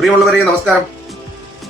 പ്രിയമുള്ളവരെ നമസ്കാരം.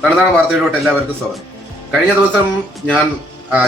തമിഴ്നാട് വാർത്തയിലോട്ട് എല്ലാവർക്കും സ്വാഗതം. കഴിഞ്ഞ ദിവസം ഞാൻ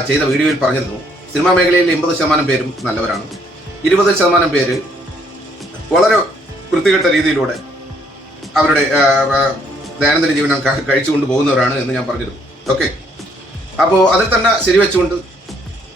ചെയ്ത വീഡിയോയിൽ പറഞ്ഞിരുന്നു സിനിമാ മേഖലയിൽ എൺപത് ശതമാനം പേരും നല്ലവരാണ്. ഇരുപത് ശതമാനം പേര് വളരെ വൃത്തികെട്ട രീതിയിലൂടെ അവരുടെ ദൈനംദിന ജീവനം കഴിച്ചുകൊണ്ട് പോകുന്നവരാണ് എന്ന് ഞാൻ പറഞ്ഞിരുന്നു. ഓക്കെ അപ്പോൾ അതിൽ തന്നെ ശരിവെച്ചുകൊണ്ട്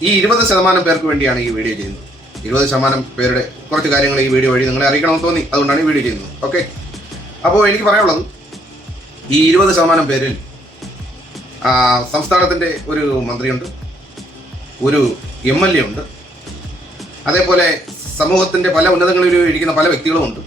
ഈ ഇരുപത് ശതമാനം പേർക്ക് വേണ്ടിയാണ് ഈ വീഡിയോ ചെയ്യുന്നത്. ഇരുപത് ശതമാനം പേരുടെ കുറച്ച് കാര്യങ്ങൾ ഈ വീഡിയോ വഴി നിങ്ങളെ അറിയിക്കണമെന്ന് തോന്നി. അതുകൊണ്ടാണ് ഈ വീഡിയോ ചെയ്യുന്നത്. ഓക്കെ അപ്പോൾ എനിക്ക് പറയാനുള്ളത് ഈ ഇരുപത് ശതമാനം പേരിൽ സംസ്ഥാനത്തിന്റെ ഒരു മന്ത്രിയുണ്ട് ഒരു എം എൽ എ ഉണ്ട്. അതേപോലെ സമൂഹത്തിന്റെ പല ഉന്നതങ്ങളിലും ഇരിക്കുന്ന പല വ്യക്തികളും ഉണ്ട്.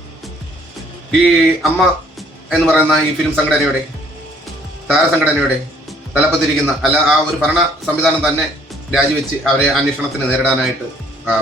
ഈ അമ്മ എന്ന് പറയുന്ന ഈ ഫിലിം സംഘടനയുടെ താരസംഘടനയുടെ തലപ്പത്തിരിക്കുന്ന അല്ല ആ ഒരു ഭരണ സംവിധാനം തന്നെ രാജിവെച്ച് അവരെ അന്വേഷണത്തിന് നേരിടാനായിട്ട്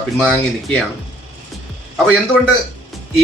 പിന്മാങ്ങി നിൽക്കുകയാണ്. അപ്പോൾ എന്തുകൊണ്ട്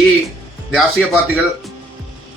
ഈ രാഷ്ട്രീയ പാർട്ടികൾ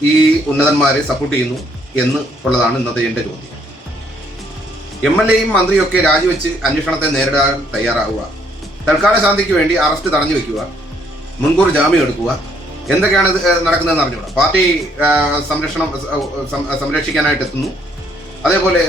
ഈ ഉന്നതന്മാരെ സപ്പോർട്ട് ചെയ്യുന്നു എന്ന് ഉള്ളതാണ് ഇന്നത്തെ എന്റെ ചോദ്യം. എം എൽ എയും മന്ത്രിയൊക്കെ രാജിവെച്ച് അന്വേഷണത്തെ നേരിടാൻ തയ്യാറാവുക. തൽക്കാല ശാന്തിക്ക് വേണ്ടി അറസ്റ്റ് തടഞ്ഞു വെക്കുക. മുൻകൂർ ജാമ്യം എടുക്കുക. എന്തൊക്കെയാണ് നടക്കുന്നതെന്ന് അറിഞ്ഞുകൂടാ. പാർട്ടി സംരക്ഷണം സംരക്ഷിക്കാനായിട്ട് എത്തുന്നു. അതേപോലെ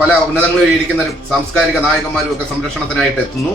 പല ഉന്നതങ്ങളിൽ ഇരിക്കുന്ന സാംസ്കാരിക നായകന്മാരും ഒക്കെ സംരക്ഷണത്തിനായിട്ട് എത്തുന്നു.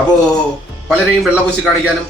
അപ്പോൾ പലരെയും വെള്ളപൂശി കാണിക്കാനും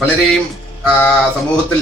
പലരെയും സമൂഹത്തിൽ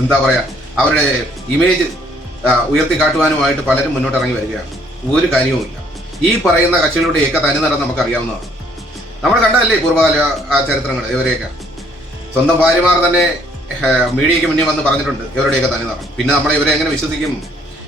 എന്താ പറയാ അവരുടെ ഇമേജ് ഉയർത്തി കാട്ടുവാനുമായിട്ട് പലരും മുന്നോട്ട് ഇറങ്ങി വരികയാണ്. ഒരു കാര്യവുമില്ല ഈ പറയുന്ന കക്ഷികളുടെയൊക്കെ തനി നിറം നമുക്കറിയാവുന്നതാണ്. നമ്മൾ കണ്ടതല്ലേ പൂർവകാല ചരിത്രങ്ങൾ ഇവരെയൊക്കെ? സ്വന്തം ഭാര്യമാർ തന്നെ മീഡിയയ്ക്ക് മുന്നേ വന്ന് പറഞ്ഞിട്ടുണ്ട് ഇവരുടെയൊക്കെ തനി നിറം. പിന്നെ നമ്മൾ ഇവരെ എങ്ങനെ വിശ്വസിക്കും?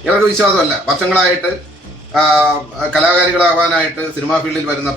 ഇവർക്ക് വിശ്വാസമല്ല. വർഷങ്ങളായിട്ട് കലാകാരികളാവാനായിട്ട് സിനിമാ ഫീൽഡിൽ വരുന്ന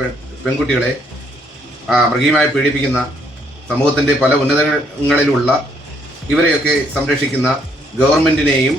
പെൺകുട്ടികളെ മൃഗീയമായി പീഡിപ്പിക്കുന്ന സമൂഹത്തിന്റെ പല ഉന്നതങ്ങളിലുള്ള ഇവരെയൊക്കെ സംരക്ഷിക്കുന്ന ഗവൺമെന്റിനെയും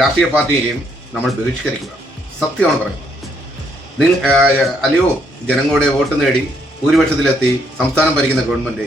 രാഷ്ട്രീയ പാർട്ടിയെയും നമ്മൾ ബഹിഷ്കരിക്കുക. സത്യമാണ് പറയുന്നത്. നിങ്ങൾ അല്ലയോ ജനങ്ങളുടെ വോട്ട് നേടി ഭൂരിപക്ഷത്തിലെത്തി സംസ്ഥാനം ഭരിക്കുന്ന ഗവൺമെന്റ്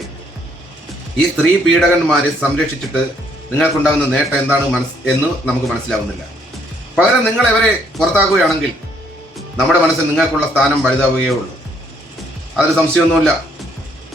ഈ സ്ത്രീ പീഡകന്മാരെ സംരക്ഷിച്ചിട്ട് നിങ്ങൾക്കുണ്ടാകുന്ന നേട്ടം എന്താണ് മനസ് എന്ന് നമുക്ക് മനസ്സിലാവുന്നില്ല. പകരം നിങ്ങൾ ഇവരെ പുറത്താക്കുകയാണെങ്കിൽ നമ്മുടെ മനസ്സിൽ നിങ്ങൾക്കുള്ള സ്ഥാനം വലുതാവുകയേ ഉള്ളൂ. അതിൽ സംശയമൊന്നുമില്ല.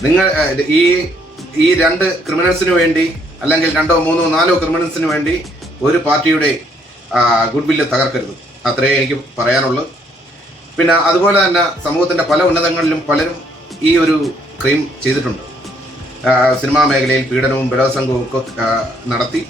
നിങ്ങൾ ഈ ഈ രണ്ട് ക്രിമിനൽസിന് വേണ്ടി അല്ലെങ്കിൽ രണ്ടോ മൂന്നോ നാലോ ക്രിമിനൽസിന് വേണ്ടി ഒരു പാർട്ടിയുടെ ഗുഡ് വില്ല് തകർക്കരുത്. അത്രേ എനിക്ക് പറയാനുള്ളൂ. പിന്നെ അതുപോലെ തന്നെ സമൂഹത്തിന്റെ പല ഉന്നതങ്ങളിലും പലരും ഈ ഒരു ക്രൈം ചെയ്തിട്ടുണ്ട്. സിനിമാ മേഖലയിൽ പീഡനവും ബലാത്സംഗവും ഒക്കെ നടത്തി.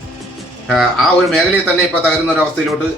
ആ, ഒരു മേഖലയിൽ തന്നെ ഇപ്പോൾ തകരുന്ന ഒരു അവസ്ഥയിലോട്ട്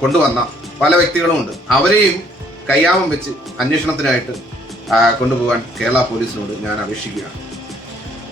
കൊണ്ടുവന്ന പല വ്യക്തികളുമുണ്ട് അവരെയും കയ്യാമം വെച്ച് അന്വേഷണത്തിനായിട്ട് കൊണ്ടുപോകാൻ കേരള പോലീസിനോട് ഞാൻ അപേക്ഷിക്കുകയാണ്.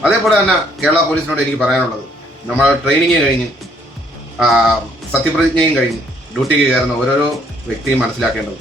അതേപോലെ തന്നെ കേരള പോലീസിനോട് എനിക്ക് പറയാനുള്ളത് നമ്മൾ ട്രെയിനിങ് കഴിഞ്ഞ് സത്യപ്രതിജ്ഞയും കഴിഞ്ഞ് ഡ്യൂട്ടിക്ക് കയറുന്ന ഓരോരോ വ്യക്തിയും മനസ്സിലാക്കേണ്ടത്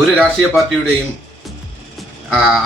ഒരു രാഷ്ട്രീയ പാർട്ടിയുടെയും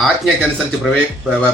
ആജ്ഞയ്ക്കനുസരിച്ച് പ്രവേ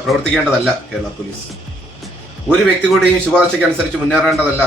പ്രവർത്തിക്കേണ്ടതല്ല കേരള പോലീസ്. ഒരു വ്യക്തികളുടെയും ശുപാർശയ്ക്കനുസരിച്ച് മുന്നേറേണ്ടതല്ല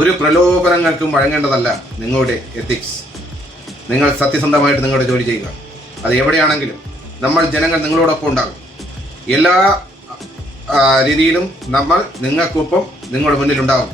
ഒരു പ്രലോഭനങ്ങൾക്കും വഴങ്ങേണ്ടതല്ല നിങ്ങളുടെ എത്തിക്സ് നിങ്ങൾ സത്യസന്ധമായിട്ട് നിങ്ങളുടെ ജോലി ചെയ്യുക. അത് എവിടെയാണെങ്കിലും നമ്മൾ ജനങ്ങൾ നിങ്ങളോടൊപ്പം ഉണ്ടാകും. എല്ലാ രീതിയിലും നമ്മൾ നിങ്ങൾക്കൊപ്പം നിങ്ങളുടെ മുന്നിലുണ്ടാകും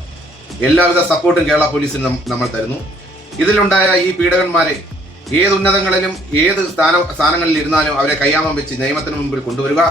എല്ലാവിധ സപ്പോർട്ടും കേരള പോലീസിന് നമ്മൾ തരുന്നു. ഇതിലുണ്ടായ ഈ പീഡകന്മാരെ ഏത് ഉന്നതങ്ങളിലും ഏത് സ്ഥാന സ്ഥാനങ്ങളിൽ ഇരുന്നാലും അവരെ കയ്യാമം വെച്ച് നിയമത്തിന് മുമ്പിൽ കൊണ്ടുവരിക.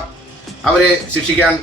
അവരെ ശിക്ഷിക്കാൻ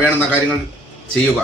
വേണമെന്ന കാര്യങ്ങൾ ചെയ്യുക.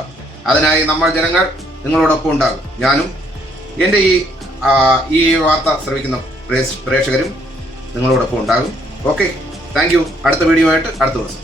അതിനായി നമ്മൾ ജനങ്ങൾ നിങ്ങളോടൊപ്പം ഉണ്ടാകും. ഞാനും എന്റെ ഈ ഈ വാർത്ത ശ്രവിക്കുന്ന പ്രേക്ഷകരും നിങ്ങളോടൊപ്പം ഉണ്ടാകും. ഓക്കെ താങ്ക് യു അടുത്ത വീഡിയോ ആയിട്ട് അടുത്ത ദിവസം.